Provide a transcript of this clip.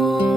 Oh.